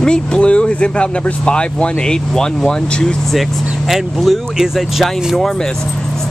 Meet Blue. His impound number is 518-1126. And Blue is a ginormous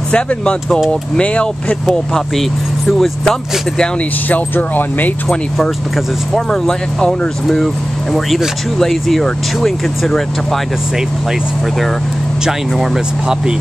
seven-month-old male pit bull puppy who was dumped at the Downey shelter on May 21st because his former owners moved and were either too lazy or too inconsiderate to find a safe place for their ginormous puppy.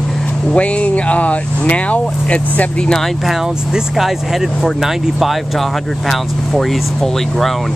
Weighing uh, now at 79 pounds, this guy's headed for 95 to 100 pounds before he's fully grown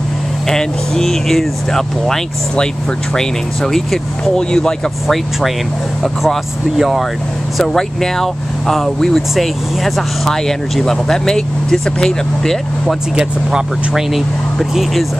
and he is a blank slate for training. So he could pull you like a freight train across the yard. So right now, uh, we would say he has a high energy level. That may dissipate a bit once he gets the proper training, but he is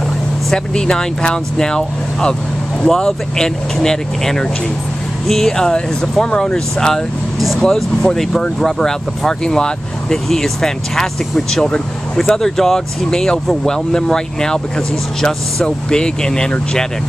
79 pounds now of love and kinetic energy. He, uh, his former owners uh, disclosed before they burned rubber out the parking lot that he is fantastic with children. With other dogs, he may overwhelm them right now because he's just so big and energetic.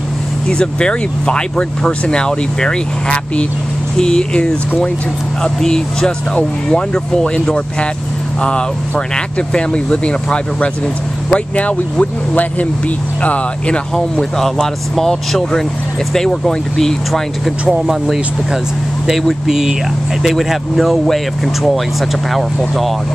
He's a very vibrant personality, very happy. He is going to uh, be just a wonderful indoor pet uh, for an active family living in a private residence. Right now, we wouldn't let him be uh, in a home with a lot of small children if they were going to be trying to control him on leash because they would be they would have no way of controlling such a powerful dog.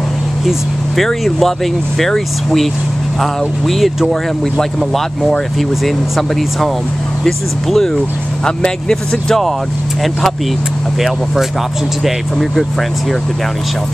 He's very loving, very sweet. Uh, we adore him. We'd like him a lot more if he was in somebody's home. This is Blue, a magnificent dog and puppy available for adoption today from your good friends here at the Downey Shelter.